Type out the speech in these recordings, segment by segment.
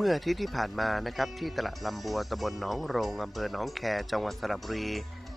เมื่ออาทิตย์ที่ผ่านมานะครับที่ตลาดลำบัวตำบลหนองโรงอำเภอหนองแคจังหวัดสระบุรี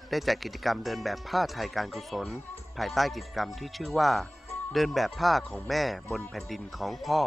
ได้จัดกิจกรรมเดินแบบผ้าไทยการกุศล ภายใต้กิจกรรมที่ชื่อว่า เดินแบบผ้าของแม่บนแผ่นดินของพ่อ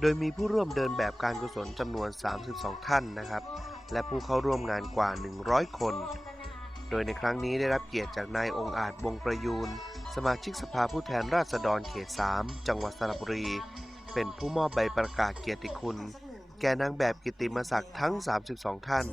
โดยมีผู้ร่วมเดินแบบการกุศลจำนวน 32 ท่านนะครับ และผู้เข้าร่วมงานกว่า 100 คน โดยในครั้งนี้ได้รับเกียรติจากนายองค์อาจวงประยูนสมาชิกสภาผู้แทนราษฎรเขต 3 จังหวัดสระบุรี เป็นผู้มอบใบประกาศเกียรติคุณ แก่นางแบบกิติมศักดิ์ทั้ง 32 ท่าน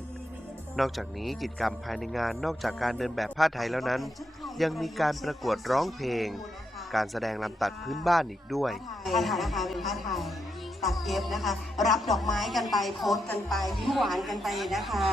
นอกจากนี้กิจกรรมภายในงานนอกจากการเดินแบบผ้าไทยแล้วนั้น ยังมีการประกวดร้องเพลง การแสดงลำตัดพื้นบ้านอีกด้วย ผ้าไทยนะคะเป็นผ้าไทยตัดเย็บนะคะ รับดอกไม้กันไปโพสต์กันไปยิ้มหวานกันไปนะคะ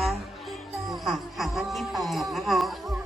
นี่ค่ะค่ะท่านที่แปดนะคะ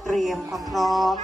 เตรียมความพร้อม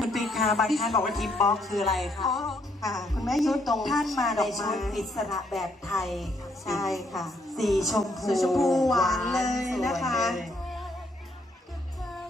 คุณปิงคะบางท่านบอกว่าทิปบ็อกคืออะไรคะค่ะคุณแม่ยืนตรงท่านมาในดอกไชุดอิสระแบบไทย ใช่ค่ะ สีชมพูสีชมพูหวานเลยนะคะสวยเลย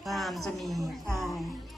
งามจะมีใช่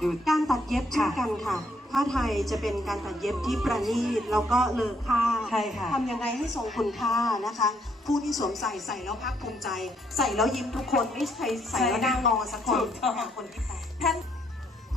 ดูการตัดเย็บเช่นกันค่ะ ผ้าไทยจะเป็นการตัดเย็บที่ประณีตแล้วก็เลอค่าใช่ค่ะทำยังไงให้ทรงคุณค่านะคะ ผู้ที่สวมใส่ใส่แล้วภาคภูมิใจ ใส่แล้วยิ้มทุกคนไม่ใช่ใส่แล้วหน้างอสักคนถูกต้องค่ะคนที่แปดท่าน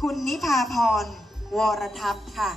คุณนิพาพร วรทัพค่ะ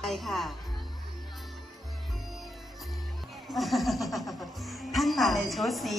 ใช่ค่ะ ท่านมาในชุดสี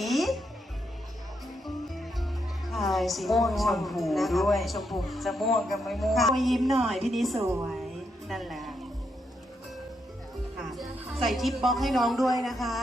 ใช่สีม่วงชมพูนะคะด้วยชมพูจะม่วงกับไม่ม่วงค่ะมายิ้มหน่อยพี่นี้สวยนั่นแหละค่ะใส่ทิปบ็อกให้น้องด้วยนะคะ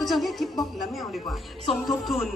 เราจะเรียกทิปบ็อกอีกแล้วไม่เอาดีกว่า สมทบทุน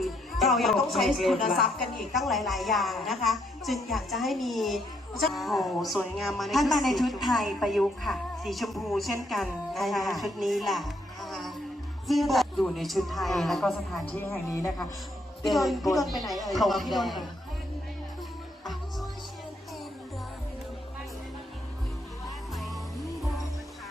เรายังต้องใช้ทุนทรัพย์กันอีกตั้งหลาย ๆ อย่างนะคะ จึงอยากจะให้มีโอ้โหสวยงามมาในท่านมาในชุดสีไทยประยุกต์ค่ะ สีชมพูเช่นกันนะคะใช่ค่ะชุดนี้แหละนะคะซึ่งอยู่ในชุดไทยค่ะแล้วก็สถานที่แห่งนี้นะคะพี่โดนพี่โดนไปไหนเอ่ยพรมบอกพี่แดโดน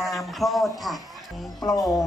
น้ำโครดค่ะโปร่ง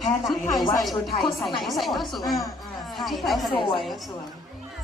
แค่ไหนหรือว่าชุดไทยคนใส่ไหนได้ใส่หมก็ดสวยอ่าอ่าใส่ชุดไทแล้วคนสไหนวยใก็สวย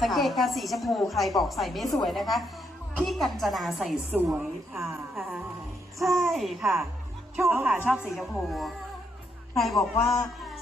สังเกตการสีชมพูใครบอกใส่ไม่สวยนะคะ พี่กัญจนาใส่สวยค่ะค่ะใช่ค่ะ ชอบค่ะชอบสีชมพู ใครบอกว่า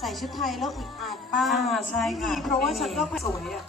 ใส่ชุดไทยแล้วอึดอัดบ้างอ่าใช่ค่ะไม่มีเพราะว่าไม่มีฉันก็สวยอะ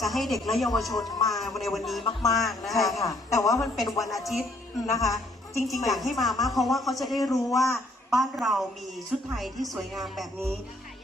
จะให้เด็กและเยาวชนมาในวันนี้มาก ๆนะใช่คะค่ะแต่ว่ามันเป็นวันอาทิตย์นะคะ จริง ๆ อยากให้มามาก เพราะว่าเขาจะได้รู้ว่าบ้านเรามีชุดไทยที่สวยงามแบบนี้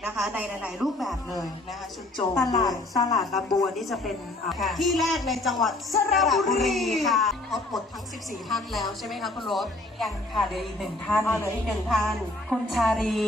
นะคะ ในหลายๆรูปแบบเลยนะคะชุดโจงตลาดด้วย ตลาดลำบัวนี่จะเป็นอ่าค่ะ ที่แรกในจังหวัดสระบุรีค่ะครบหมดทั้ง 14 ท่านแล้วใช่ไหมคะคุณรถยังค่ะเดี๋ยวอีกหนึ่งท่านอ่าเหลืออีกหนึ่งท่าน คุณชาลี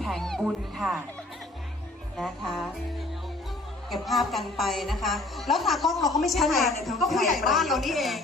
แข็งบุญค่ะ นะคะ เก็บภาพกันไปนะคะ แล้วตากล้องเราก็ไม่ใช่ใครท่านมาในทุกก็ผู้ใหญ่ไทยบ้านเรานี่เอง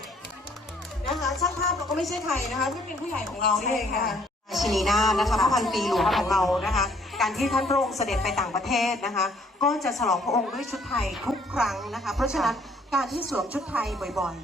นะคะช่างภาพเราก็ไม่ใช่ใครนะคะที่เป็นผู้ใหญ่ของเรานี่เองนะคะชินีนาถนะคะพระพันปีหลวงของเรานะคะ การที่ท่านพระองค์เสด็จไปต่างประเทศนะคะ ก็จะฉลองพระองค์ด้วยชุดไทยทุกครั้งนะคะ เพราะฉะนั้นการที่สวมชุดไทยบ่อย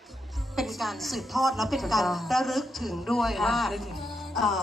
ๆ เป็นการสืบทอดและเป็นการระลึกถึงด้วยว่านึกถึงเอ่อ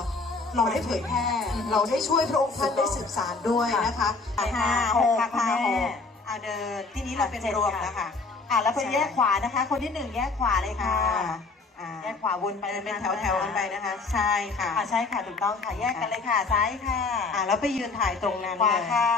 เราได้เผยแพร่เราได้ช่วยพระองค์ท่านได้สืบสารด้วยนะคะค่ะห้าหหกกค่ะคุณห้าแม่หกอ่าเดินที่นี้เราเป็นรวมนะคะ อะแล้วเป็นแยกขวานะคะ คนที่หนึ่งแยกขวาเลยค่ะค่ะอ่าแยกขวาวนไปเดินเป็นแถวแถวๆกันไปนะคะ ใช่ค่ะอะใช่ค่ะถูกต้องค่ะแยกกันเลยค่ะซ้ายค่ะอ่าแล้วไปยืนถ่ายตรงนั้นขวาเลยค่ะ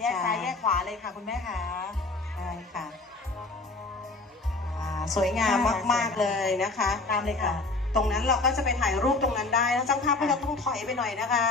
แยกใช่ซ้ายแยกขวาเลยค่ะ คุณแม่ค่ะใช่ค่ะอ่าสวยงามมากๆเลยนะคะ ตามเลยค่ะ ตรงนั้นเราก็จะไปถ่ายรูปตรงนั้นได้แล้วช่างภาพก็จะต้องถอยไปหน่อยนะคะ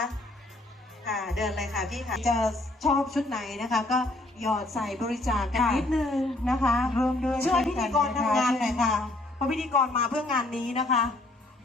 ค่ะ เดินเลยค่ะพี่ค่ะจะชอบชุดไหนนะคะ ก็ หยอดใส่บริจาคกันค่ะ นิดนึงนะคะร่วมด้วยช่วยพิธีกรทำงานหน่อยค่ะช่วยกันเพราะพิธีกรมาเพื่องานนี้นะคะ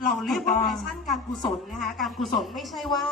เราเรียกว่าถูกต้องแฟชั่นการกุศลนะคะ การกุศลไม่ใช่ว่า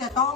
จะต้อง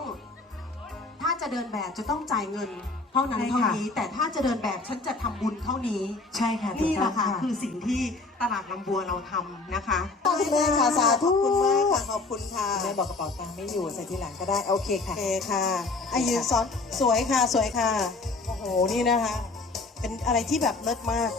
ถ้าจะเดินแบบจะต้องจ่ายเงิน เท่านั้นเท่านี้แต่ถ้าจะเดินแบบฉันจะทำบุญเท่านี้ ใช่ค่ะถูนี่กแหต้อละงค่ะค่ะคือสิ่งที่ตลาดลำบัวเราทำนะคะขอบคุณมากค่ะสาธุขอบคุณมากค่ะขอบคุณค่ะแม่บอกกระเป๋าตังค์ไม่อยู่ใส่ทีหลังก็ได้โอเคโอค่ะเคค่ะอายืนซ้อนสวยค่ะสวยค่ะโอ้โหนี่นะคะ เป็นอะไรที่แบบเลิศมาก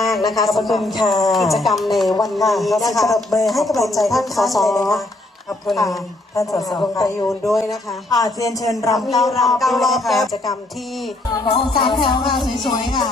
มากนะคะขอบคุณค่ะกิจกรรมในวันนี้ค่ะนะคะขอบคุณให้กำลังใจท่านสสทุกท่านเลยนะคะพข อบคุณค่ะท่านสสวงประยูนด้วยนะคะอาเรียนเชิญรำเก้ารอบเก้าด้วยรอบนะคะแก้วกิจกรรมที่สามแถวค่ะสวยๆค่ะ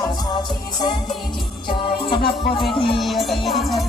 สำหรับบนเวทีวันนี้ดิฉัน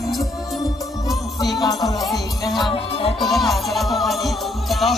สีกาวโทรศิษย์นะคะและคุณคาถาชนะพงษ์วานิชจะต้อง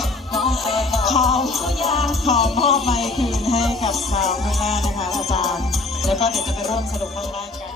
ขอขอมอบไมค์คืนให้กับชาวข้างหน้านะคะอาจารย์ แล้วก็เดี๋ยวจะไปร่วมสนุกข้างล่างกัน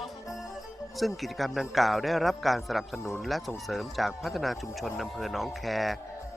ซึ่งกิจกรรมดังกล่าวได้รับการสนับสนุนและส่งเสริมจากพัฒนาชุมชนอำเภอหนองแค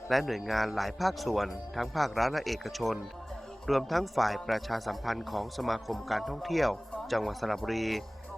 และหน่วยงานหลายภาคส่วน ทั้งภาครัฐและเอกชน รวมทั้งฝ่ายประชาสัมพันธ์ของสมาคมการท่องเที่ยว จังหวัดสระบุรี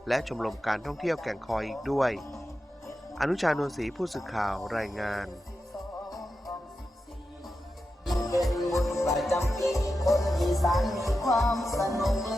และชมรมการท่องเที่ยวแก่งคอยอีกด้วย อนุชานนศรีผู้สื่อข่าวรายงานเป็นบุญประจำปีคนอีสานมีความสนุกเล